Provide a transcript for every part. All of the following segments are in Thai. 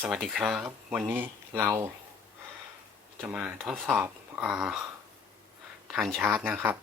สวัสดีครับ วันนี้เราจะมาทดสอบอาฐานชาร์จนะครับ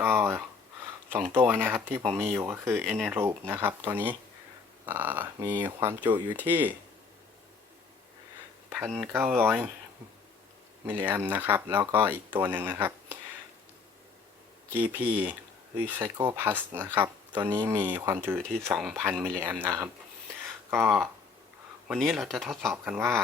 ก็สองตัวนะครับที่ผมมีอยู่ก็คือ e n e r o o p นะครับ ตัวนี้มีความจุอยู่ที่ 1,900 มิลลิแอมนะครับ แล้วก็อีกตัวหนึ่งนะครับ GP Recycle Plus นะครับ ตัวนี้มีความจุอยู่ที่ 2,000 มิลลิแอมนะครับ ก็ วันนี้เราจะทดสอบกันว่า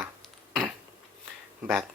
แบต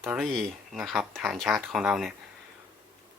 เตอรี่นะครับ ฐานชาร์จของเราเนี่ย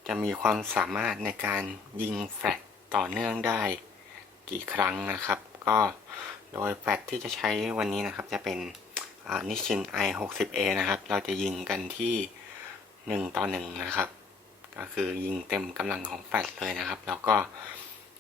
จะมีความสามารถในการยิงแฟลชต่อเนื่องได้กี่ครั้งนะครับ ก็โดยแฟลชที่จะใช้วันนี้นะครับ จะเป็นนิชิน i60a นะครับ เราจะยิงกันที่ 1 ต่อ 1 นะครับ ก็คือยิงเต็มกำลังของแฟลชเลยนะครับ แล้วก็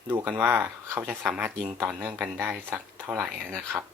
ดูกันว่าเขาจะสามารถยิงต่อเนื่องกันได้สักเท่าไหร่นะครับ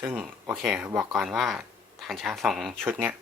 ซึ่งโอเคบอกก่อนว่าฐานชาร์จสองชุดเนี้ย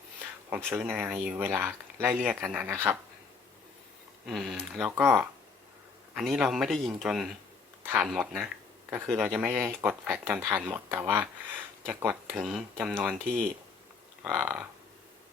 ผมซื้อในเวลาไล่เรียกกันนะครับ อืม แล้วก็ อันนี้เราไม่ได้ยิงจนฐานหมดนะ ก็คือเราจะไม่ได้กดแฟลชจนฐานหมด แต่ว่าจะกดถึงจำนวนที่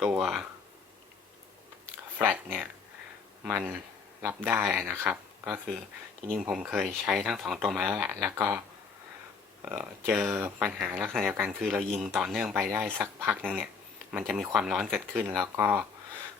ตัวแฟลชเนี่ย มันรับได้นะครับ ก็คือจริงๆผมเคยใช้ทั้งสองตัวมาแล้วแหละ แล้วก็ เจอปัญหาลักษณะเดียวกันคือเรายิงต่อเนื่องไปได้สักพักหนึ่งเนี่ย มันจะมีความร้อนเกิดขึ้น แล้วก็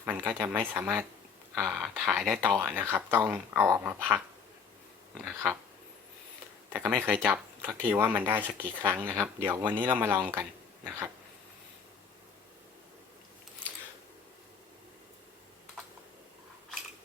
มันก็จะไม่สามารถถ่ายได้ต่อนะครับ ต้องเอาออกมาพักนะครับ แต่ก็ไม่เคยจับสักทีว่ามันได้สักกี่ครั้งนะครับ เดี๋ยววันนี้เรามาลองกันนะครับ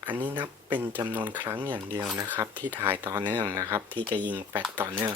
อันนี้นับเป็นจำนวนครั้งอย่างเดียวนะครับ ที่ถ่ายต่อเนื่องนะครับ ที่จะยิงแฟลชต่อเนื่อง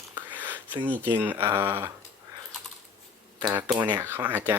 ซึ่งจริงๆแต่ตัวเนี่ยเขาอาจจะ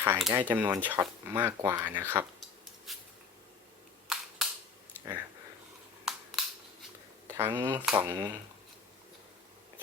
ถ่ายได้จำนวนช็อตมากกว่านะครับทั้งสอง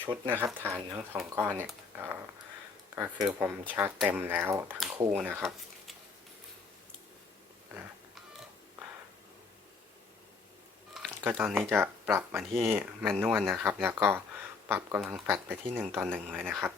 ชุดนะครับฐานทั้งสองก้อนเนี่ยก็คือผมชาร์จเต็มแล้วทั้งคู่นะครับก็ตอนนี้จะปรับมาที่แมนนวลนะครับ แล้วก็ ปรับกำลังแฟดไปที่หนึ่งต่อหนึ่งเลยนะครับ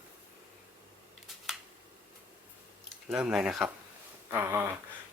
เริ่มเลยนะครับ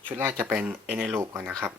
ชุดแรกจะเป็นเอเนลูกก่อนนะครับ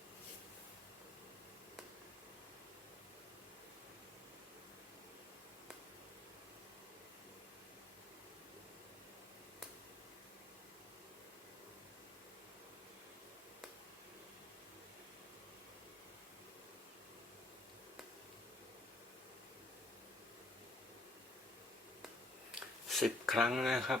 สิบครั้งนะครับ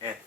เอ็ด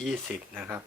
ยี่สิบนะครับ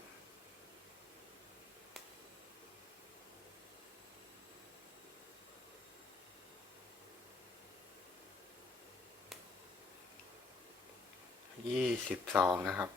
ยี่สิบสองนะครับ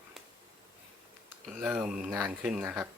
เริ่มนานขึ้นนะครับ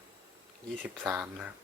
ยี่สิบสามนะครับ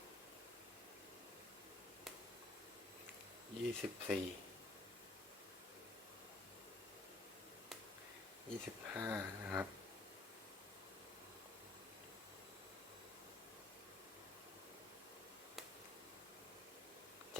ยี่สิบสี่ยี่สิบห้านะครับ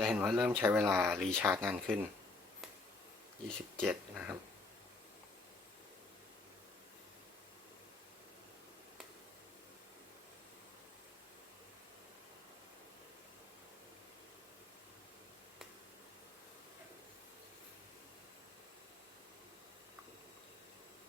จะเห็นว่าเริ่มใช้เวลารีชาร์จนานขึ้น 27 นะครับ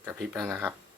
กระพริบแล้วนะครับ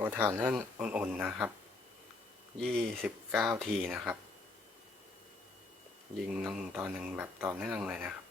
ตัวฐานเล่นอุ่นๆนะครับยี่สิบเก้าทีนะครับ ยิงหนึ่งต่อหนึ่งแบบต่อเนื่องเลยนะครับ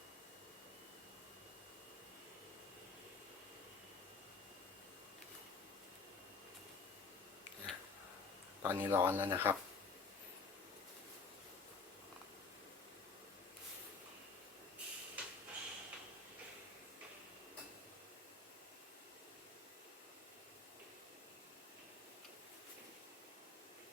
ตอนนี้ร้อนแล้วนะครับ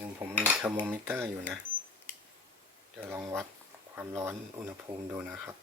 ยังผมมีเท อร์โมมิเตอร์อยู่นะ เดี๋ยวลองวัดความร้อนอุณหภูมิดูนะครับ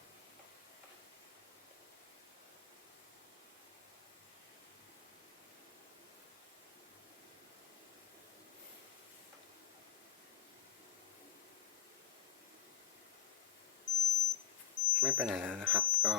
ไม่เป็นไรแล้วนะครับ ก็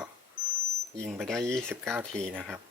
ยิงไปได้ 29 ทีนะครับ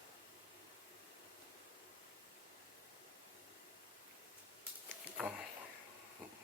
อ๋อ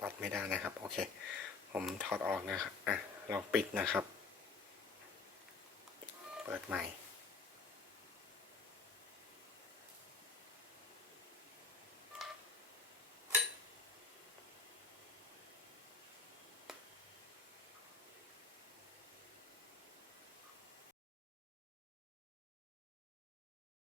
วัดไม่ได้นะครับ โอเค ผมถอดออกนะครับ อะ เราปิดนะครับ เปิดใหม่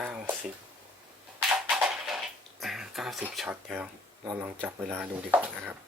ก้าสิบเก้าสิบช็อตแล้วเราลองจับเวลาดูดีกว่านะครับ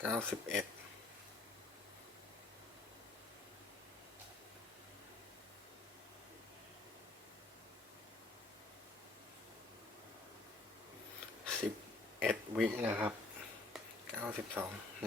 เก้าสิบเอ็ด สิบเอ็ดวินะครับ 92 ใน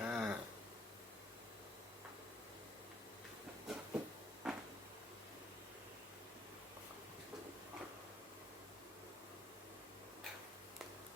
ห้า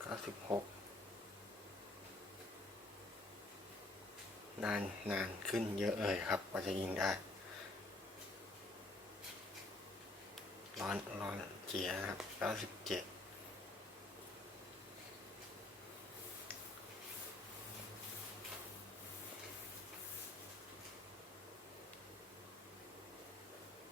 เก้าสิบหกนานนานขึ้นเยอะเลยครับกว่าจะยิงได้ ร้อนร้อนเจียครับเก้าสิบเจ็ด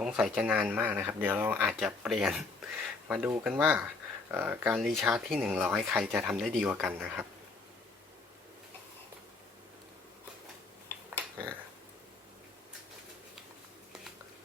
สงสัยจะนานมากนะครับ เดี๋ยวเราอาจจะเปลี่ยนมาดูกันว่าการรีชาร์จที่ 100 ใครจะทำได้ดีกว่ากันนะครับ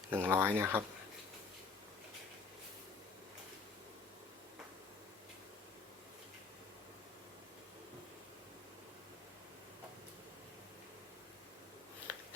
หนึ่งร้อยนะครับ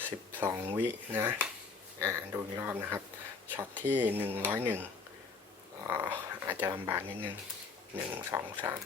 สิบสองวินะ อ่า ดูรอบนะครับ ช็อตที่หนึ่งร้อยหนึ่งอาจจะลำบากนิดนึงหนึ่งสองสาม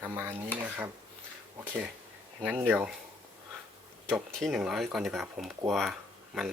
ประมาณนี้นะครับ โอเค งั้นเดี๋ยว จบที่หนึ่งร้อยก่อนดีกว่าผมกลัวมัน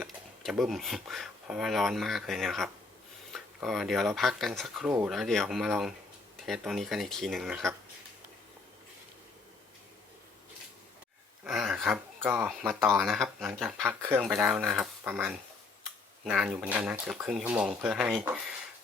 จะบึ้ม เพราะว่าร้อนมากเลยนะครับ ก็เดี๋ยวเราพักกันสักครู่แล้วเดี๋ยวมาลองเทสตัวนี้กันอีกทีหนึ่งนะครับ อ่าครับก็มาต่อนะครับ หลังจากพักเครื่องไปแล้วนะครับ ประมาณนานอยู่เหมือนกันนะเกือบครึ่งชั่วโมงเพื่อให้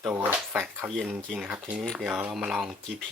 ตัวแฟลชเขาเย็นจริงนะครับ ทีนี้เดี๋ยวเรามาลอง GP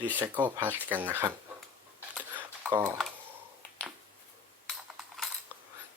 Recycle Plus กันนะครับ ก็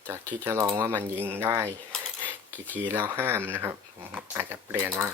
จากที่จะลองว่ามันยิงได้ กี่ทีแล้วห้ามนะครับ ผมอาจจะเปลี่ยนว่า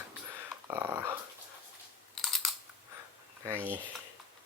ใน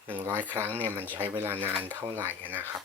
หนึ่งร้อยครั้งเนี่ยมันใช้เวลานานเท่าไหร่นะครับ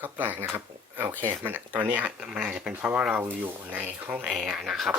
ก็แปลกนะครับ โอเคมันตอนนี้มันอาจจะเป็นเพราะว่าเราอยู่ในห้องแอร์นะครับ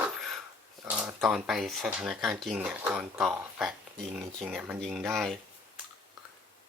ออตอนไปสถานการณ์จริงเนี่ยตอนต่อแฟลชยิงจริงเนี่ยมันยิงได้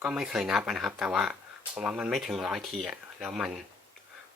ก็ไม่เคยนับนะครับ แต่ว่าผมว่ามันไม่ถึงร้อยทีอะแล้วมัน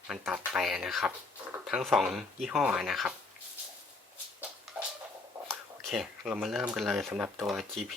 มันตัดไปนะครับ ทั้งสองยี่ห้อนะครับ โอเค เรามาเริ่มกันเลยสำหรับตัว GP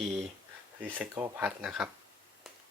Recycle Plus นะครับ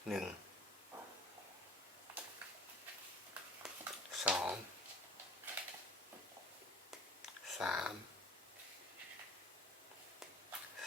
หนึ่งสองสาม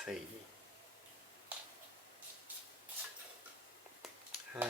สี่ห้า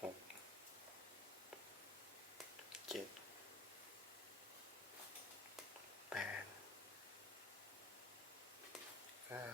หกเจ็ดแปดเก้า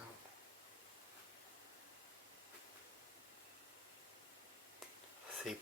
สิบ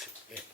สิบเอ็ด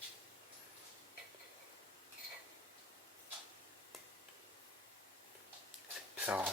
สอง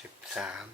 สิบสาม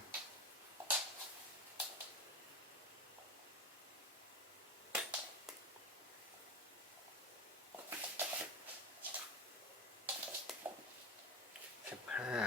สิบห้า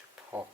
สิบหก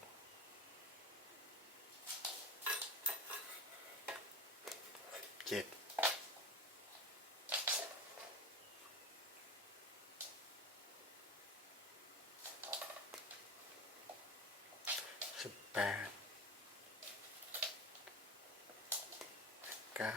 เจ็ด สิบแปดเก้า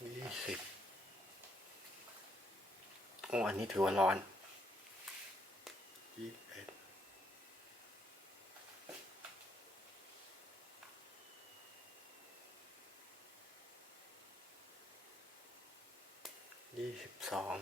ยี่สิบโอันนี้ถือว่าร้อนยี่สิบเอ็ดยี่สิบสอง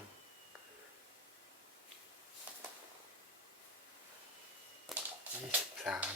ยี่สิบสาม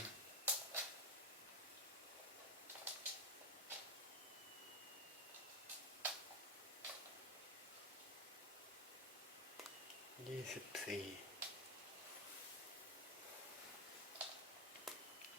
ยี่สิบสี่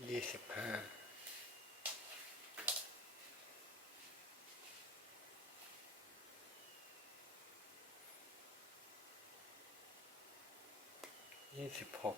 ยี่สิบห้ายี่สิบหก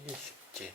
ยี่สิบเจ็ด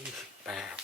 ยี่สิบแปด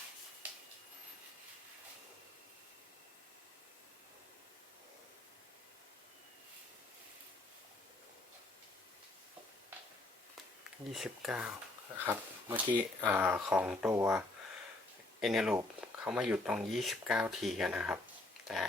ยี่สิบเก้าครับ เมื่อกี้อของตัวเอเนลูปเขามาหยุดตรง 29 ทีกันนะครับ แต่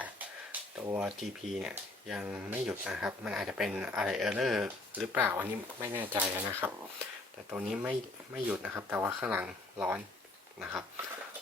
ตัว GP เนี่ยยังไม่หยุดนะครับ มันอาจจะเป็นอะไรเออร์เลอร์หรือเปล่าอันนี้ไม่แน่ใจนะครับ แต่ตัวนี้ไม่ไม่หยุดนะครับ แต่ว่าข้างหลังร้อนนะครับ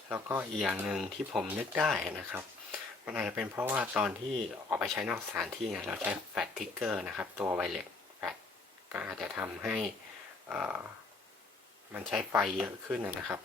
แล้วก็อีกอย่างหนึ่งที่ผมนึกได้นะครับ มันอาจจะเป็นเพราะว่าตอนที่ออกไปใช้นอกสถานที่เนี่ยเราใช้แฟลชทิกเกอร์นะครับ ตัวไวเลสแฟลชก็อาจจะทำให้ มันใช้ไฟเยอะขึ้นนะครับ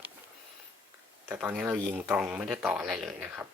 แต่ตอนนี้เรายิงตรงไม่ได้ต่ออะไรเลยนะครับ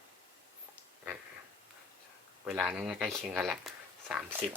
เวลานั้นใกล้เคียงกันแหละสามสิบ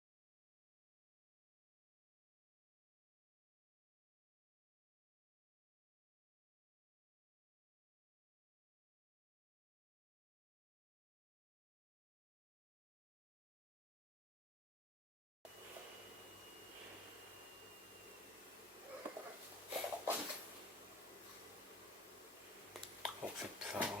หกสิบสอง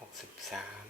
หก สิบสาม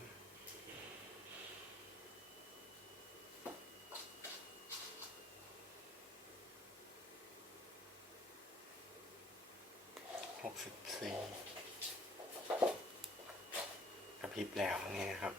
หกสิบสี่กระพริบแล้วนี่นะครับ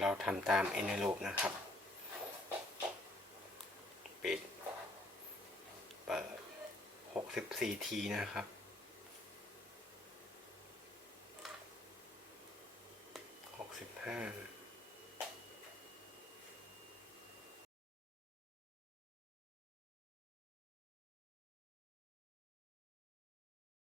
เราทำตามเอเนลูปนะครับ ปิด เปิด 64ทีนะครับ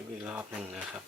ลิปอีกรอบหนึ่งนะครับ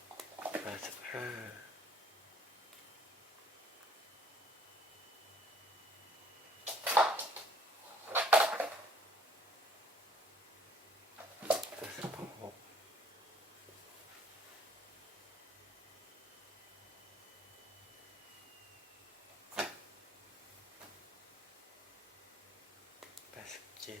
습지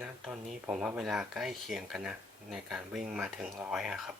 ณตอนนี้ผมว่าเวลาใกล้เคียงกันนะ ในการวิ่งมาถึงร้อยอะครับ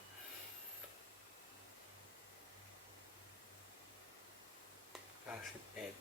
เก้าสิบเอ็ด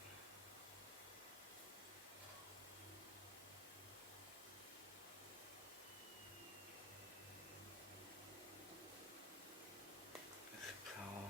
สิบสอง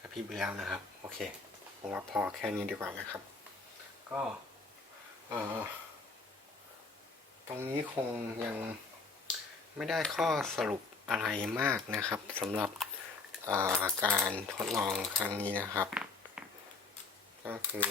กระพริบไปแล้วนะครับ โอเค ผมว่าพอแค่นี้ดีกว่านะครับ ก็ตรงนี้คงยังไม่ได้ข้อสรุปอะไรมากนะครับสำหรับาการทดลองครั้งนี้นะครับ ก็คือ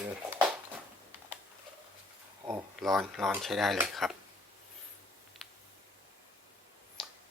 โอ้ร้อนร้อนใช้ได้เลยครับ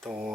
ตัว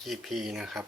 GP นะครับ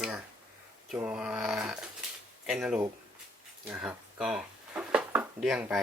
เนี่ย ตัวเอนลูปนะครับ ก็เดี่ยงไป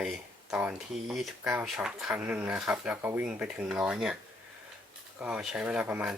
ตอนที่ 29 ช็อตครั้งหนึ่งนะครับ แล้วก็วิ่งไปถึงร้อยเนี่ย ก็ใช้เวลาประมาณ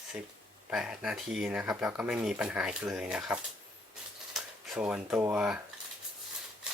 17 18 นาทีนะครับ แล้วก็ไม่มีปัญหาอีกเลยนะครับ ส่วนตัว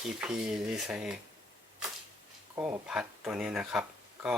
EP r e c y c ก็พัดตัวนี้นะครับ ก็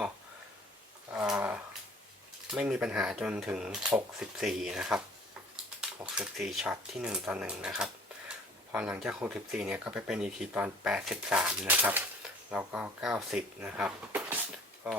ไม่มีปัญหาจนถึง 64 นะครับ 64ช็อตที่ 1 ต่อ 1 นะครับ พอหลังจาก 64 เนี่ย ก็ไปเป็นอีกทีตอน 83 นะครับ แล้วก็ 90 นะครับ ก็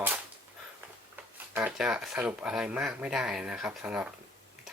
อาจจะสรุปอะไรมากไม่ได้นะครับสำหรับ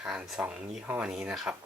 ฐาน 2 ยี่ห้อนี้นะครับ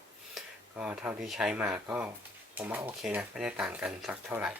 ก็เท่าที่ใช้มาก็ผมว่าโอเคนะ ไม่ได้ต่างกันสักเท่าไหร่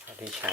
เท่าที่ใช้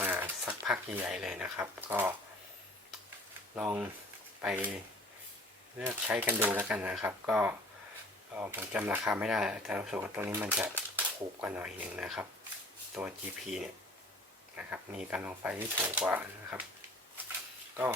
มาสักพักใหญ่ๆเลยนะครับ ก็ลองไปเลือกใช้กันดูแล้วกันนะครับ ก็ ผมจำราคาไม่ได้แต่รู้สึกว่าตัวนี้มันจะถูกกว่าหน่อยหนึ่งนะครับ ตัว GP เนี่ยนะครับ มีการลงไฟที่สูงกว่านะครับ ก็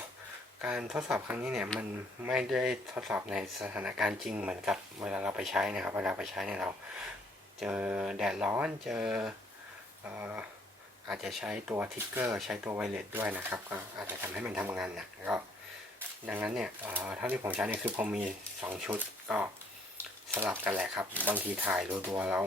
การทดสอบครั้งนี้เนี่ยมันไม่ได้ทดสอบในสถานการณ์จริงเหมือนกับเวลาเราไปใช้นะครับ เวลาไปใช้เนี่ยเราเจอแดดร้อนเจอออาจจะใช้ตัวทิกเกอร์ใช้ตัวไวเลสด้วยนะครับ ก็อาจจะทำให้มันทำงานหนักแล้วก็ดังนั้นเนี่ยเอ่อเท่าที่ผมใช้เนี่ยคือผมมี 2 ชุดก็ สลับกันแหละครับ บางทีถ่ายรัวๆแล้ว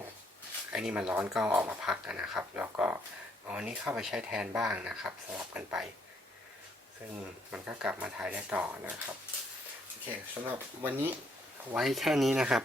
ไอ้นี่มันร้อนก็ออกมาพักกันนะครับ แล้วก็เอาอันนี้เข้าไปใช้แทนบ้างนะครับ สลับกันไป ซึ่งมันก็กลับมาถ่ายได้ต่อนะครับโอเคสำหรับวันนี้ไว้แค่นี้นะครับ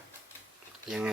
ยังไง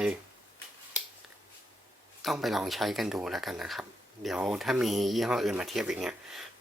ต้องไปลองใช้กันดูแล้วกันนะครับ เดี๋ยวถ้ามียี่ห้ออื่นมาเทียบอีกเนี่ย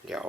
เดี๋ยว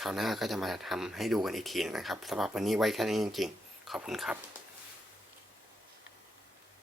คราวหน้าก็จะมาทำให้ดูกันอีกทีนะครับสำหรับวันนี้ไว้แค่นี้จริง ๆ ขอบคุณครับ